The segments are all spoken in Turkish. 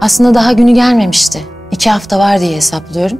Aslında daha günü gelmemişti. İki hafta var diye hesaplıyorum.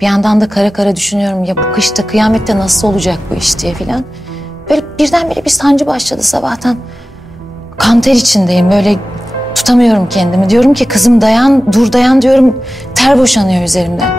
Bir yandan da kara kara düşünüyorum ya bu kışta kıyamette nasıl olacak bu iş diye filan. Böyle birdenbire bir sancı başladı sabahtan. Kanter içindeyim böyle tutamıyorum kendimi. Diyorum ki kızım dayan dur dayan diyorum ter boşanıyor üzerimden.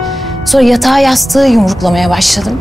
Sonra yatağa yastığı yumruklamaya başladım.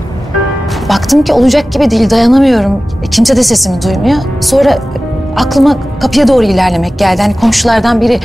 Baktım ki olacak gibi değil dayanamıyorum. Kimse de sesimi duymuyor. Sonra aklıma kapıya doğru ilerlemek geldi. Hani komşulardan biri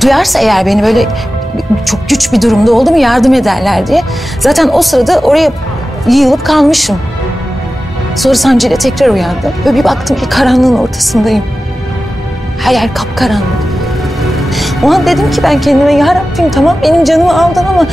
duyarsa eğer beni böyle çok güç bir durumda oldu mu yardım ederler diye. Zaten o sırada oraya yığılıp kalmışım. Sonra sancıyla tekrar uyandım. Ve bir baktım ki karanlığın ortasındayım. Her yer kapkaranlık. O an dedim ki ben kendime ya Rabbim tamam benim canımı aldın ama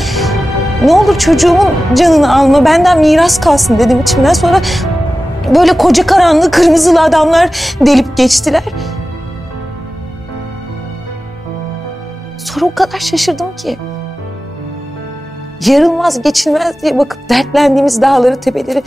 ne olur çocuğumun canını alma benden miras kalsın dedim içimden. Sonra böyle koca karanlığı kırmızılı adamlar delip geçtiler. Sonra o kadar şaşırdım ki. Yarılmaz, geçilmez diye bakıp dertlendiğimiz dağları, tepeleri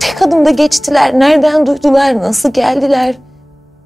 tek adımda geçtiler. Nereden duydular, nasıl geldiler?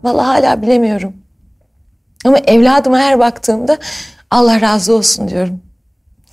Vallahi hala bilemiyorum. Ama evladıma her baktığımda Allah razı olsun diyorum.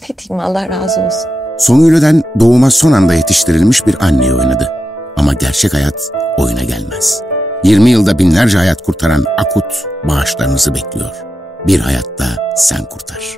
Ne diyeyim Allah razı olsun. Songül Öden doğuma son anda yetiştirilmiş bir anneyi oynadı. Ama gerçek hayat oyuna gelmez. 20 yılda binlerce hayat kurtaran Akut bağışlarınızı bekliyor. Bir hayatta sen kurtar.